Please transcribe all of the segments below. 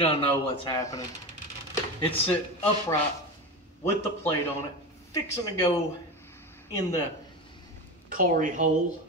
howdy, hey. You don't know what's happening. It's sit upright with the plate on it, fixing to go in the Corey hole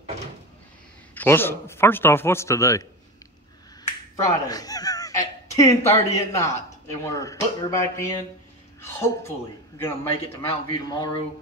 What's So- first off? What's today? Friday at 10.30 at night. And we're putting her back in. Hopefully, gonna make it to Mountain View tomorrow.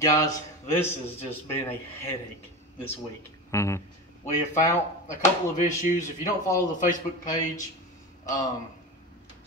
Guys, this has just been a headache this week. hmm We have found a couple of issues. If you don't follow the Facebook page, um,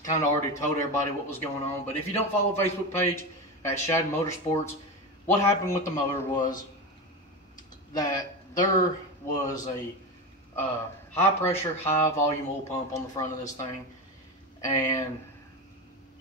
kind of already told everybody what was going on. But if you don't follow the Facebook page at Shadden Motorsports, what happened with the motor was that there was a uh, high pressure, high volume oil pump on the front of this thing, and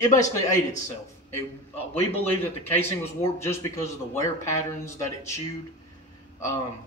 it basically ate itself. It, uh, we believe that the casing was warped just because of the wear patterns that it chewed. Um,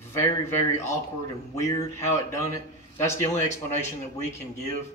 very, very awkward and weird how it done it. That's the only explanation that we can give.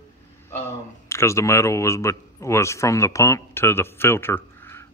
Um, Because the metal was but was from the pump to the filter.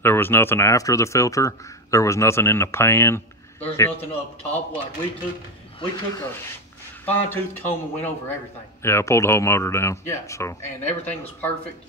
There was nothing after the filter. There was nothing in the pan. there's Here. nothing up top. Like we took, we took a fine tooth comb and went over everything. Yeah, I pulled the whole motor down. Yeah. So And everything was perfect.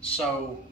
So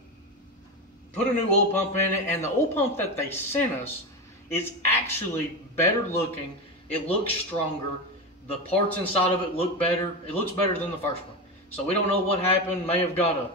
put a new oil pump in it, and the oil pump that they sent us is actually better looking. It looks stronger. The parts inside of it look better. It looks better than the first one. So we don't know what happened. May have got a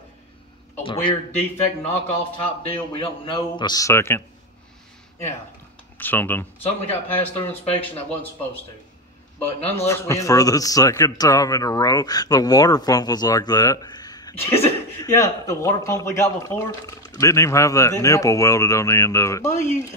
a weird defect knockoff type deal. We don't know. a second Yeah. something Something got passed through inspection that wasn't supposed to. But nonetheless, we for the second time in a row. The water pump was like that. yeah, the water pump we got before. Didn't even have that Didn't nipple welded on the end of it. Well, you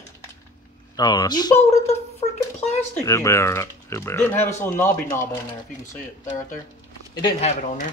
Oh, that's you bolted the freaking plastic. it'll in. be all right. It'll be all didn't have this little knobby knob on there, if you can see it there, right there. It didn't have it on there.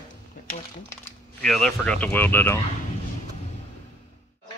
Yeah, they forgot to weld that on.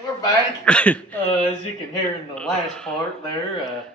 We're back. uh, as you can hear in the last part there,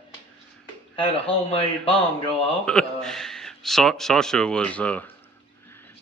uh, had a homemade bomb go off. Uh, Sa- Sasha was uh,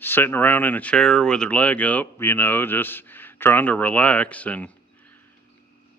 sitting around in a chair with her leg up, you know, just trying to relax. And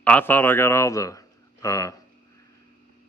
I thought I got all the uh,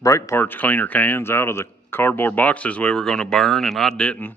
brake parts cleaner cans out of the cardboard boxes we were going to burn, and I didn't.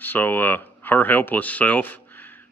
So uh, her helpless self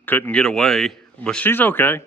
couldn't get away, but she's okay.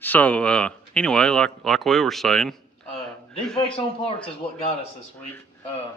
So uh, anyway, like like we were saying, uh, defects on parts is what got us this week. Uh,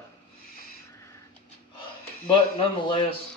but nonetheless,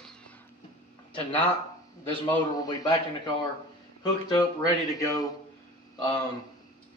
tonight this motor will be back in the car, hooked up, ready to go. Um,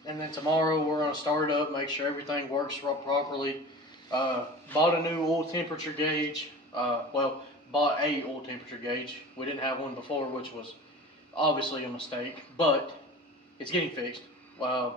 and then tomorrow we're gonna start it up, make sure everything works properly. Uh, bought a new oil temperature gauge. Uh, well, bought a oil temperature gauge. We didn't have one before, which was obviously a mistake, but it's getting fixed. Uh,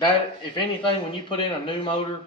that, if anything, when you put in a new motor,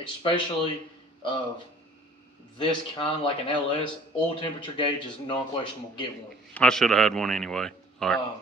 especially of this kind, like an LS, oil temperature gauge is non-questionable. Get one. I should have had one anyway. All right. Um,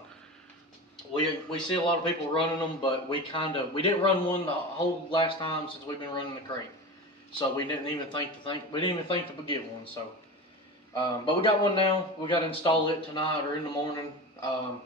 we we see a lot of people running them, but we kind of we didn't run one the whole last time since we've been running the crate, so we didn't even think to think we didn't even think to get one. So, um, but we got one now. We got to install it tonight or in the morning. Um,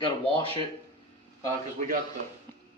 got to wash it because we got the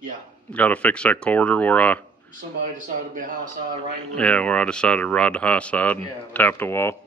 yeah. Got to fix that quarter where I Somebody decided to be high side rain. yeah where I decided to ride the high side and Yeah. tap the wall.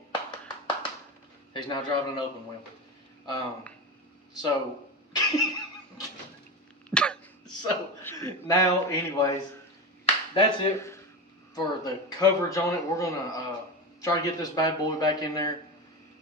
He's now driving an open wheel. Um, so, so now, anyways, that's it for the coverage on it. We're gonna uh, try to get this bad boy back in there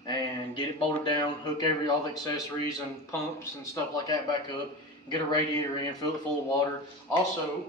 and get it bolted down, hook every all the accessories and pumps and stuff like that back up, get a radiator in, fill it full of water. Also,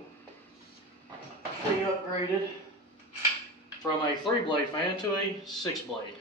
we upgraded from a three blade fan to a six blade.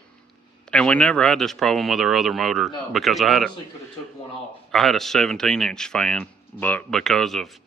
And we never had this problem with our other motor No, because we I had a honestly could have took one off. I had a 17 inch fan, but because of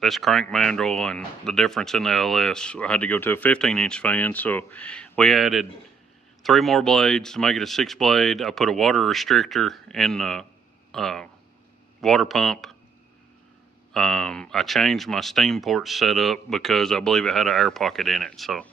this crank mandrel and the difference in the LS, I had to go to a 15 inch fan. So we added three more blades to make it a six blade. I put a water restrictor in the uh, water pump. Um, I changed my steam port setup because I believe it had an air pocket in it. So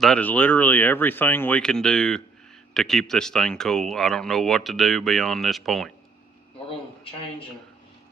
that is literally everything we can do to keep this thing cool. I don't know what to do beyond this point. We're gonna change and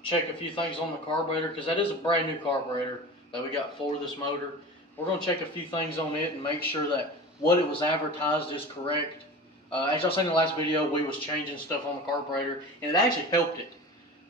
check a few things on the carburetor because that is a brand new carburetor that we got for this motor. We're gonna check a few things on it and make sure that what it was advertised is correct. Uh, as y'all seen in the last video, we was changing stuff on the carburetor, and it actually helped it.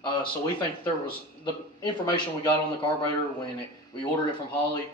Uh, so we think there was the information we got on the carburetor when it, we ordered it from Holley,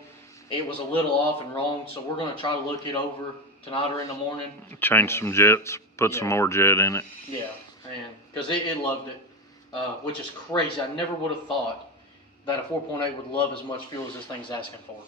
it was a little off and wrong. So we're going to try to look it over tonight or in the morning. Change some jets, put some Yeah. more jet in it. Yeah, and because it, it loved it, uh, which is crazy. I never would have thought that a 4.8 would love as much fuel as this thing's asking for.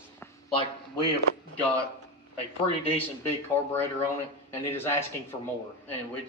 Like we have got a pretty decent big carburetor on it, and it is asking for more. And we,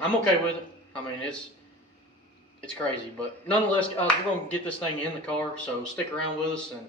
I'm okay with it. I mean, it's it's crazy, but nonetheless, guys, we're gonna get this thing in the car. So stick around with us, and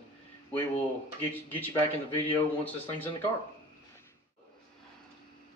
we will get get you back in the video once this thing's in the car.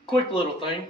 Quick little thing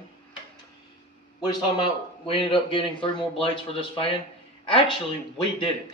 we was talking about we ended up getting three more blades for this fan. Actually, we did it.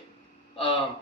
Um,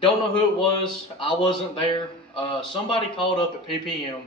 don't know who it was. I wasn't there. Uh, somebody called up at PPM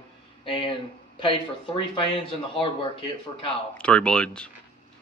and paid for three fans in the hardware kit for Kyle. Three blades.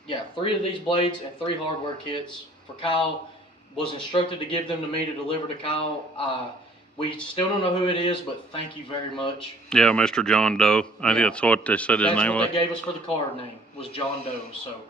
Yeah, three of these blades and three hardware kits for Kyle. Was instructed to give them to me to deliver to Kyle. Uh, we still don't know who it is, but thank you very much. Yeah, Mr. John Doe. I think Yeah. that's what they said his That's name what was. they gave us for the card name was John Doe. So,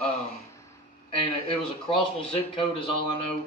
um, and it, it was a Crossville zip code, is all I know.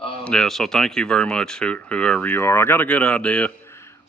Um, Yeah, so thank you very much, who- whoever you are. I got a good idea,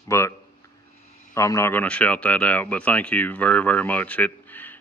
but I'm not going to shout that out. But thank you very, very much. It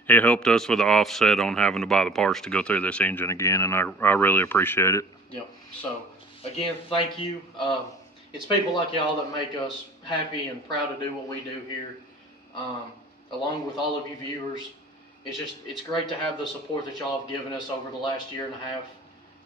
it helped us with the offset on having to buy the parts to go through this engine again, and I I really appreciate it. Yep. So, again, thank you. Um, it's people like y'all that make us happy and proud to do what we do here, um, along with all of you viewers. It's just it's great to have the support that y'all have given us over the last year and a half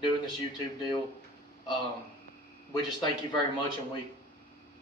doing this YouTube deal. Um, we just thank you very much, and we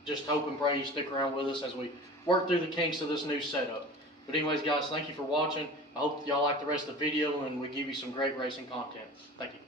just hope and pray you stick around with us as we work through the kinks of this new setup. But anyways, guys, thank you for watching. I hope y'all like the rest of the video, and we give you some great racing content. Thank you.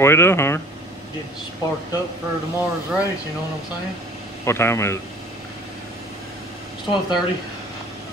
Wait up, huh? Getting sparked up for tomorrow's race. You know what I'm saying? What time is it? It's 12:30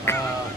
uh,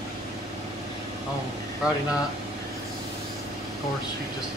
on Friday night. Of course, you just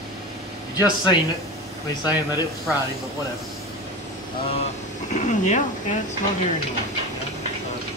you just seen it. Me saying that it was Friday, but whatever. Uh, yeah, yeah, it's not here anymore. you know, so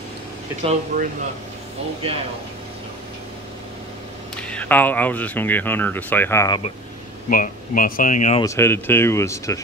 it's over in the old gal. I, I was just gonna get Hunter to say hi, but my my thing I was headed to was to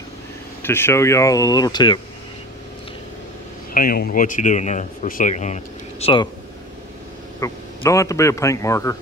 to show y'all a little tip. Hang on, what you doing there for a second, Hunter? So, don't have to be a pink marker,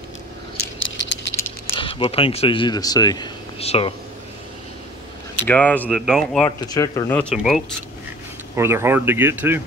but pink's easy to see. So, guys that don't like to check their nuts and bolts, or they're hard to get to,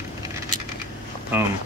um,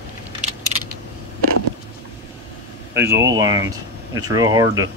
these oil lines it's real hard to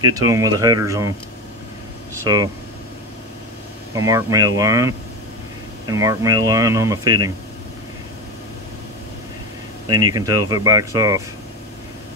get to them with the headers on. So I'll mark me a line and mark me a line on the fitting. Then you can tell if it backs off.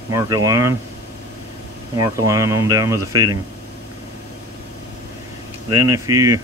Mark a line, mark a line on down to the fitting. Then if you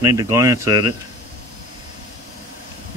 need to glance at it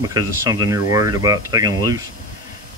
because it's something you're worried about taking loose,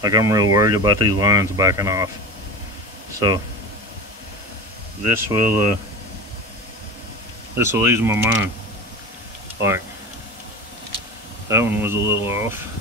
like I'm real worried about these lines backing off. So this will uh, this will ease my mind. Like that one was a little off.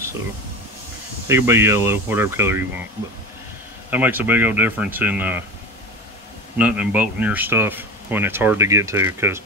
So it could be yellow, whatever color you want, but that makes a big old difference in uh, nutting and bolting your stuff when it's hard to get to because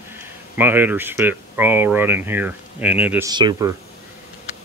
my headers fit all right in here and it is super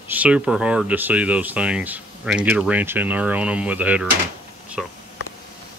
super hard to see those things and get a wrench in there on them with the header on. So,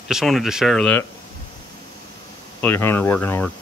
just wanted to share that. Look at Hunter working hard.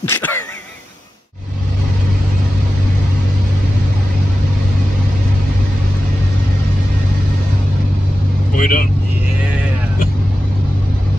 we done. Yeah.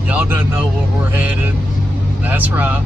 Y'all don't know where we're headed. That's right.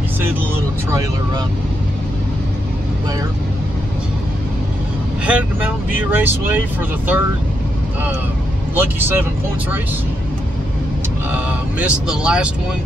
You see the little trailer right there. Headed to Mountain View Raceway for the third uh, Lucky Seven Points race. Uh, missed the last one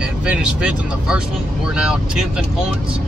and finished fifth in the first one. We're now 10th in points.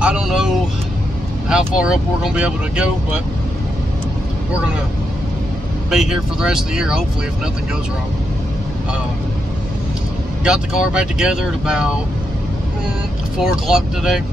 I don't know how far up we're going to be able to go, but we're going to be here for the rest of the year, hopefully, if nothing goes wrong. Um, got the car back together at about mm, four o'clock today.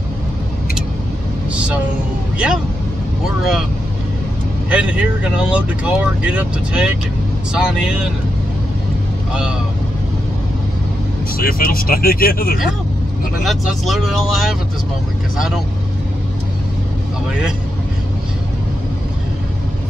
So yeah, we're uh, heading here. Gonna unload the car, get up to tech, and sign in. And, uh, See if it'll stay together. yeah, I mean that's that's literally all I have at this moment because I don't. I mean,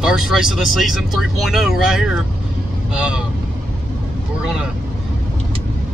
first race of the season 3.0 right here. Uh, we're gonna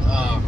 uh,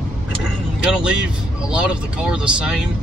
gonna leave a lot of the car the same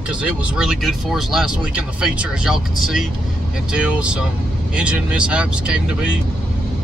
because it was really good for us last week in the feature, as y'all can see, until some engine mishaps came to be.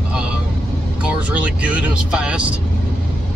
Uh, car's really good. It was fast,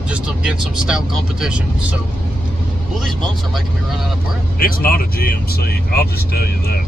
just against some stout competition. So, well, these bumps are making me run out of breath. It's not a GMC. I'll just tell you that.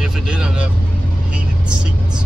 If it did, I'd have heated seats.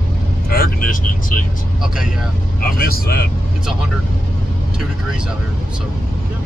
Air conditioning seats. Okay, yeah, I miss that. it's 102 degrees out here, so. Yeah.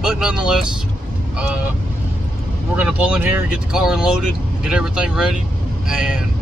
But nonetheless, uh, we're gonna pull in here, get the car unloaded, get everything ready, and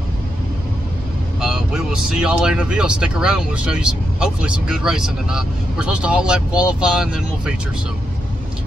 uh, we will see y'all later in the video. Stick around. We'll show you some, hopefully, some good racing tonight. We're supposed to hot lap qualify, and then we'll feature. So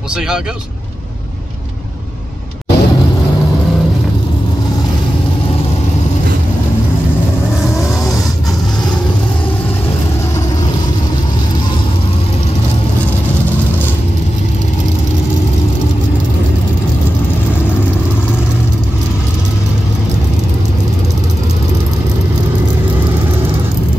we'll see how it goes.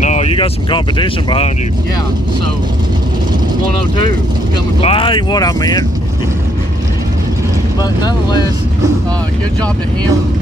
No, you got some competition behind you. Yeah, so 102 coming from. I ain't what I meant. But nonetheless, uh, good job to him.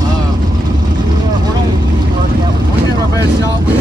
Uh, gonna, give our best shot. We,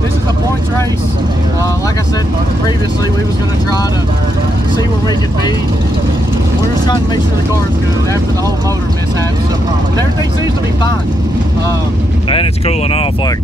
this is a points race. Uh, like I said previously, we was gonna try to see where we could be. We're just trying to make sure the car is good after the whole motor mishap. So, but everything seems to be fine. Um, And it's cooling off like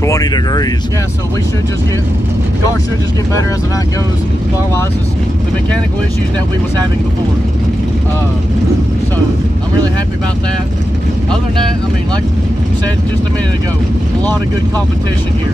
20 degrees. yeah, so we should just get the car should just get better as the night goes. Car-wise, the mechanical issues that we was having before. Uh, so I'm really happy about that. Other than that, I mean, like you said just a minute ago, a lot of good competition here.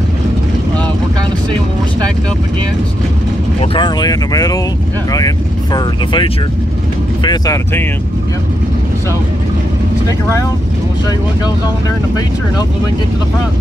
Uh, we're kind of seeing what we're stacked up against. We're currently in the middle Yeah. uh, for the feature, fifth out of 10. Yep. So stick around, and we'll show you what goes on during the feature, and hopefully we can get to the front.